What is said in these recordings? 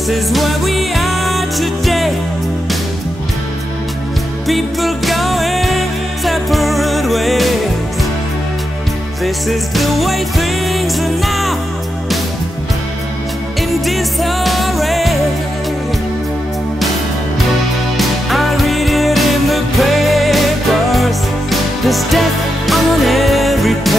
This is where we are today. People going separate ways. This is the way things are now in disarray. I read it in the papers.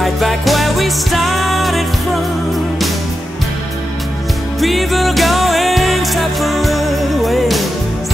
Right back where we started from. People going separate ways.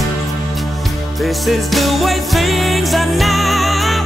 This is the way things are now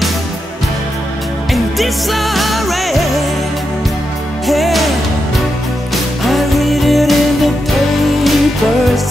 in disarray. Hey, I read it in the papers.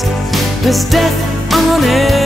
There's death on page.